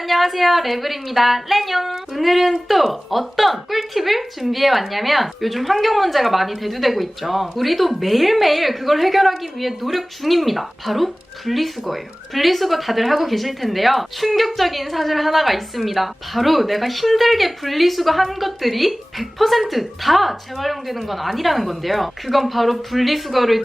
안녕하세요. 레블입니다. 렌용. 오늘은 또 어떤 꿀팁을 준비해 왔냐면 요즘 환경 문제가 많이 대두되고 있죠. 우리도 매일매일 그걸 해결하기 위해 노력 중입니다. 바로 분리수거예요. 분리수거 다들 하고 계실 텐데요. 충격적인 사실 하나가 있습니다. 바로 내가 힘들게 분리수거 한 것들이 100%다 재활용되는 건 아니라는 건데요. 그건 바로 분리수거를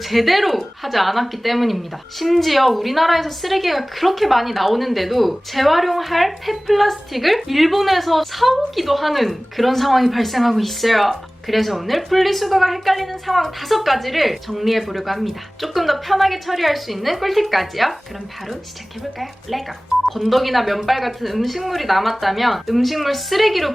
제대로 하지 않았기 때문입니다. 심지어 우리나라에서 쓰레기가 그렇게 많이 나오는데도 재활용할 폐플라스틱을 일본에서 사오기도 하는 그런 상황이 발생하고 있어요. 그래서 오늘 분리수거가 헷갈리는 상황 다섯 가지를 정리해 보려고 합니다. 조금 더 편하게 처리할 수 있는 꿀팁까지요. 그럼 바로 시작해 볼까요? 레고. 건더기나 면발 같은 음식물이 남았다면 음식물 쓰레기로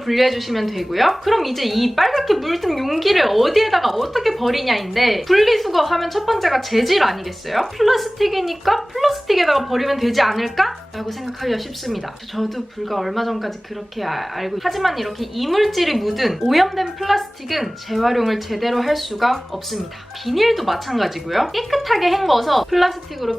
분리해 주시면 되고요. 그럼 이제 이 빨갛게 물든 용기를 어디에다가 어떻게 버리냐인데 분리수거 하면 첫 번째가 재질 아니겠어요? 플라스틱이니까 플라스틱에다가 버리면 되지 않을까? 라고 생각하기가 쉽습니다. 저도 불과 얼마 전까지 그렇게 아- 알고 있- 하지만 이렇게 이물질이 묻은 오염된 플라스틱은 재활용을 제대로 할 수가 없습니다. 비닐도 마찬가지고요. 깨끗하게 헹궈서 플라스틱으로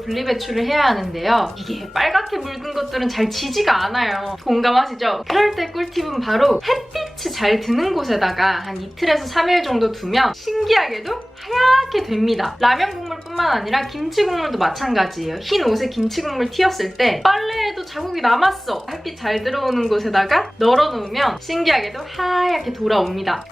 분리배출을 해야 하는데요. 이게 빨갛게 물든 것들은 잘 지지가 않아요. 공감하시죠? 그럴 때 꿀팁은 바로 햇빛이 잘 드는 곳에다가 한 이틀에서 3일 정도 두면 신기하게도 하얗게 됩니다. 라면 국물뿐만 아니라 김치 국물도 마찬가지예요. 흰 옷에 김치 국물 튀었을 때 빨래에도 자국이 남았어. 햇빛 잘 들어오는 곳에다가 널어놓으면 신기하게도 하얗게 돌아옵니다.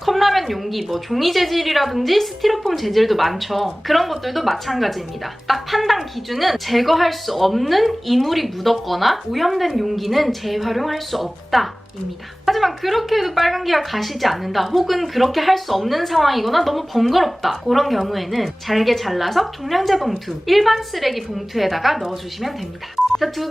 컵라면 용 기, 뭐 종이 재질이라든지 스티로폼 재질도 많죠. 그런 것들도 마찬가지입니다. 딱 판단 기준은 제거할 수 없는 이물이 묻었거나 오염된 용기는 재활용할 수 없다. 입니다. 하지만 그렇게 해도 빨간기가 가시지 않는다 혹은 그렇게 할 수 없는 상황이거나 너무 번거롭다 그런 경우에는 잘게 잘라서 종량제 봉투 일반 쓰레기 봉투에다가 넣어주시면 됩니다. 자, 두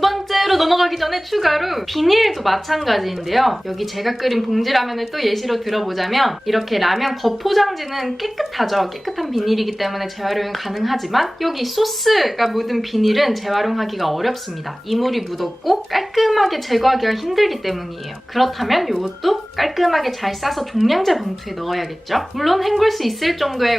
번째로 넘어가기 전에 추가로 비닐도 마찬가지인데요. 여기 제가 끓인 봉지라면을 또 예시로 들어보자면 이렇게 라면 겉 포장지는 깨끗하죠. 깨끗한 비닐이기 때문에 재활용이 가능하지만 여기 소스가 묻은 비닐은 재활용하기가 어렵습니다. 이물이 묻었고 깔끔하게 제거하기가 힘들기 때문이에요. 그렇다면 이것도 깔끔하게 잘 싸서 종량제 봉투에 넣어야겠죠. 물론 헹굴 수 있을 정도의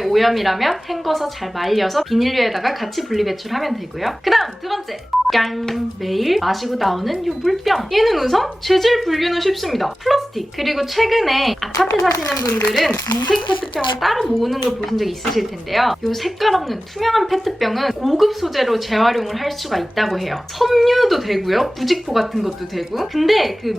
오염이라면 헹궈서 잘 말려서 비닐류에다가 같이 분리배출하면 되고요. 그 다음 두 번째 짠! 매일 마시고 나오는 이 물병. 얘는 우선 재질 분류는 쉽습니다. 플라스틱. 그리고 최근에 아파트 사시는 분들은 무색 페트병을 따로 모으는 걸 보신 적 있으실 텐데요. 이 색깔 없는 투명한 페트병은 고급 소재로 재활용을 할 수가 있다고 해요. 섬유도 되고요. 부직포 같은 것도 되고. 근데 그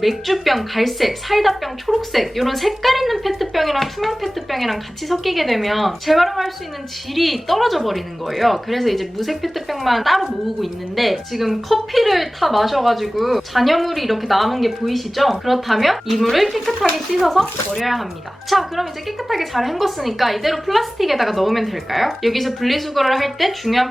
맥주병 갈색, 사이다병 초록색 이런 색깔 있는 페트병이랑 투명 페트병이랑 같이 섞이게 되면 재활용할 수 있는 질이 떨어져 버리는 거예요. 그래서 이제 무색 페트병만 따로 모으고 있는데 지금 커피를 타 마셔가지고 잔여물이 이렇게 남은 게 보이시죠? 그렇다면 이 물을 깨끗하게 씻어서 버려야 합니다. 자, 그럼 이제 깨끗하게 잘 헹궜으니까 이대로 플라스틱에다가 넣으면 될까요? 여기서 분리수거를 할 때 중요한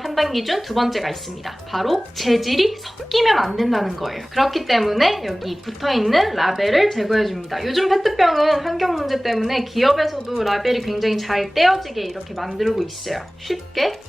판단 기준 두 번째가 있습니다. 바로 재질이 섞이면 안 된다는 거예요. 그렇기 때문에 여기 붙어있는 라벨을 제거해줍니다. 요즘 페트병은 환경 문제 때문에 기업에서도 라벨이 굉장히 잘 떼어지게 이렇게 만들고 있어요. 쉽게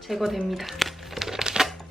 제거됩니다.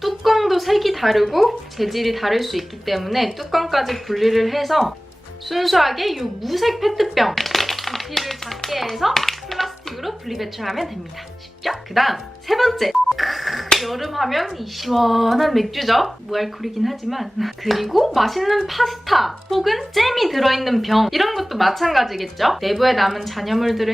뚜껑도 색이 다르고 재질이 다를 수 있기 때문에 뚜껑까지 분리를 해서 순수하게 이 무색 페트병 부피를 작게 해서 플라스틱으로 분리 배출하면 됩니다. 쉽죠? 그 다음 세 번째 크, 여름 하면 이 시원한 맥주죠. 무알콜이긴 하지만 그리고 맛있는 파스타 혹은 잼이 들어있는 병 이런 것도 마찬가지겠죠. 내부에 남은 잔여물들을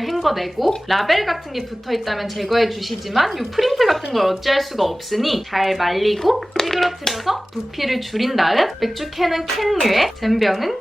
헹궈내고 라벨 같은 게 붙어있다면 제거해 주시지만 이 프린트 같은 걸 어찌할 수가 없으니 잘 말리고 찌그러뜨려서 부피를 줄인 다음 맥주 캔은 캔류에 잼병은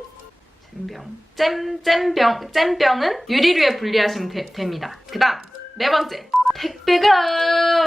잼병 잼, 잼병, 잼병은 유리류에 분리하시면 되- 됩니다. 그 다음 네 번째 택배가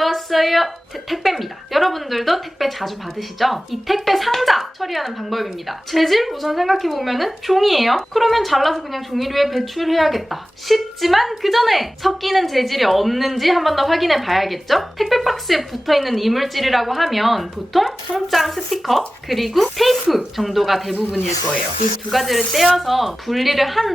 왔어요. 태- 택배입니다. 여러분들도 택배 자주 받으시죠? 이 택배 상자 처리하는 방법입니다. 재질 우선 생각해보면 은 종이에요. 그러면 잘라서 그냥 종이류에 배출해야겠다. 쉽지만 그 전에 섞이는 재질이 없는지 한 번 더 확인해 봐야겠죠? 택배 박스에 붙어있는 이물질이라고 하면 보통 송장 스티커 그리고 테이프 정도가 대부분일 거예요. 이 두 가지를 떼어서 분리를 한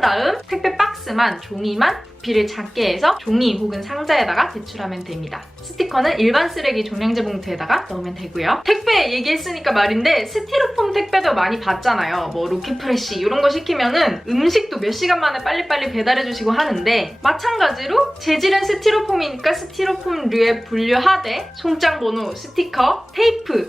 다음 택배 박스만 종이만 부피를 작게 해서 종이 혹은 상자에다가 배출하면 됩니다. 스티커는 일반 쓰레기 종량제 봉투에다가 넣으면 되고요. 택배 얘기했으니까 말인데 스티로폼 택배도 많이 받잖아요. 뭐 로켓프레시 이런 거 시키면은 음식도 몇 시간 만에 빨리빨리 배달해주시고 하는데 마찬가지로 재질은 스티로폼이니까 스티로폼류에 분류하되 송장 번호, 스티커, 테이프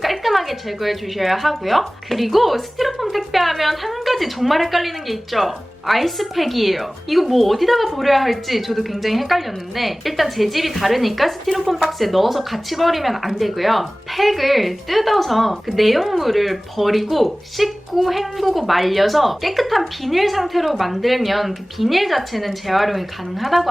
깔끔하게 제거해 주셔야 하고요. 그리고 스티로폼 택배하면 한 가지 정말 헷갈리는 게 있죠. 아이스팩이에요. 이거 뭐 어디다가 버려야 할지 저도 굉장히 헷갈렸는데 일단 재질이 다르니까 스티로폼 박스에 넣어서 같이 버리면 안 되고요. 팩을 뜯어서 그 내용물을 버리고 씻고 헹구고 말려서 깨끗한 비닐 상태로 만들면 그 비닐 자체는 재활용이 가능하다고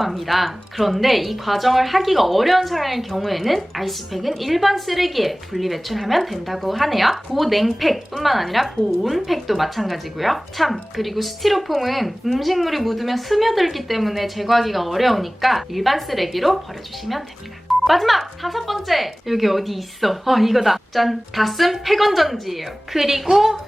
합니다. 그런데 이 과정을 하기가 어려운 상황일 경우에는 아이스팩은 일반 쓰레기에 분리 배출하면 된다고 하네요. 고냉팩뿐만 아니라 고온팩도 마찬가지고요. 참 그리고 스티로폼은 음식물이 묻으면 스며들기 때문에 제거하기가 어려우니까 일반 쓰레기로 버려주시면 됩니다. 마지막 다섯 번째 여기 어디 있어? 아 이거다. 짠 다슴 폐건전지예요. 그리고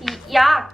이 약,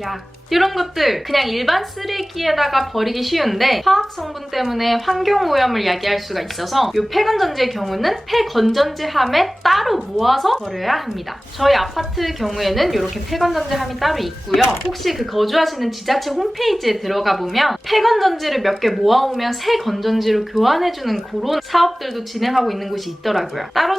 약. 이런 것들 그냥 일반 쓰레기에다가 버리기 쉬운데 화학 성분 때문에 환경 오염을 야기할 수가 있어서 이 폐건전지의 경우는 폐건전지 함에 따로 모아서 버려야 합니다. 저희 아파트 경우에는 이렇게 폐건전지 함이 따로 있고요. 혹시 그 거주하시는 지자체 홈페이지에 들어가 보면 폐건전지를 몇 개 모아오면 새 건전지로 교환해주는 그런 사업들도 진행하고 있는 곳이 있더라고요. 따로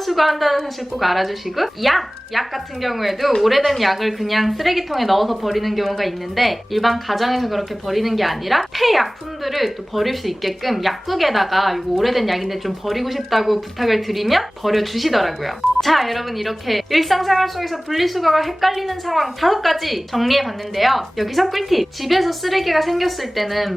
수거한다는 사실 꼭 알아주시고 약! 약 같은 경우에도 오래된 약을 그냥 쓰레기통에 넣어서 버리는 경우가 있는데 일반 가정에서 그렇게 버리는 게 아니라 폐약품들을 또 버릴 수 있게끔 약국에다가 이거 오래된 약인데 좀 버리고 싶다고 부탁을 드리면 버려주시더라고요. 자 여러분 이렇게 일상생활 속에서 분리수거가 헷갈리는 상황 다섯 가지 정리해봤는데요. 여기서 꿀팁! 집에서 쓰레기가 생겼을 때는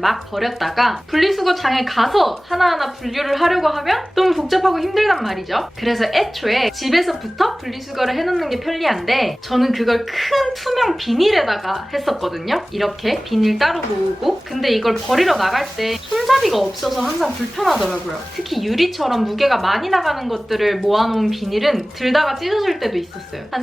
막 버렸다가 분리수거장에 가서 하나하나 분류를 하려고 하면 너무 복잡하고 힘들단 말이죠. 그래서 애초에 집에서부터 분리수거를 해놓는 게 편리한데 저는 그걸 큰 투명 비닐에다가 했었거든요. 이렇게 비닐 따로 모으고 근데 이걸 버리러 나갈 때 손잡이가 없어서 항상 불편하더라고요. 특히 유리처럼 무게가 많이 나가는 것들을 모아놓은 비닐은 들다가 찢어질 때도 있었어요. 한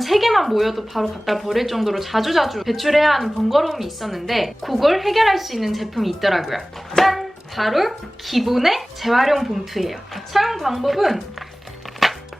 3개만 모여도 바로 갖다 버릴 정도로 자주자주 배출해야 하는 번거로움이 있었는데 그걸 해결할 수 있는 제품이 있더라고요. 짠! 바로 기본의 재활용 봉투예요. 사용 방법은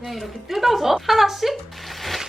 그냥 이렇게 뜯어서 하나씩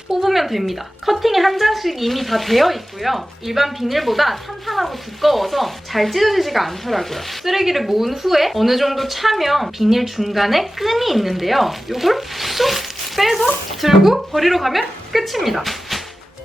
뽑으면 됩니다. 커팅이 한 장씩 이미 다 되어 있고요. 일반 비닐보다 탄탄하고 두꺼워서 잘 찢어지지가 않더라고요. 쓰레기를 모은 후에 어느 정도 차면 비닐 중간에 끈이 있는데요. 이걸 쏙 빼서 들고 버리러 가면 끝입니다.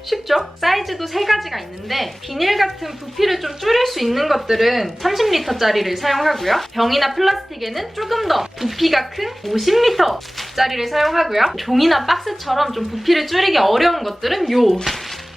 쉽죠? 사이즈도 세 가지가 있는데 비닐 같은 부피를 좀 줄일 수 있는 것들은 30리터짜리를 사용하고요. 병이나 플라스틱에는 조금 더 부피가 큰 50리터짜리를 사용하고요. 종이나 박스처럼 좀 부피를 줄이기 어려운 것들은 요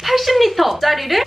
80리터짜리를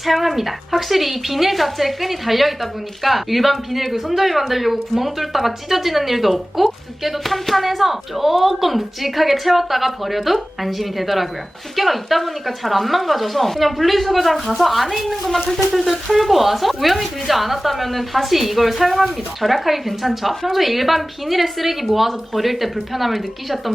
사용합니다. 확실히 이 비닐 자체에 끈이 달려있다 보니까 일반 비닐 그 손잡이 만들려고 구멍 뚫다가 찢어지는 일도 없고 두께도 탄탄해서 조금 묵직하게 채웠다가 버려도 안심이 되더라고요. 두께가 있다 보니까 잘 안 망가져서 그냥 분리수거장 가서 안에 있는 것만 털털털털 털고 와서 오염이 되지 않았다면 다시 이걸 사용합니다. 절약하기 괜찮죠? 평소에 일반 비닐에 쓰레기 모아서 버릴 때 불편함을 느끼셨던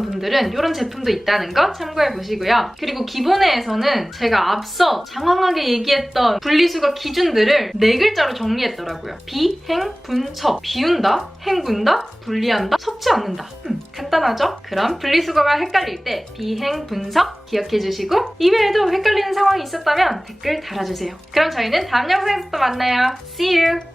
분들은 이런 제품도 있다는 거 참고해 보시고요. 그리고 기본회에서는 제가 앞서 장황하게 얘기했던 분리수거 기준들을 네 글자로 정리했더라고요. 비행, 분석, 비운다, 헹군다, 분리한다, 섭지 않는다. 음, 간단하죠? 그럼 분리수거가 헷갈릴 때 비행, 분석 기억해 주시고 이외에도 헷갈리는 상황이 있었다면 댓글 달아주세요. 그럼 저희는 다음 영상에서 또 만나요. See you!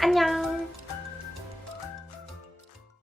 안녕!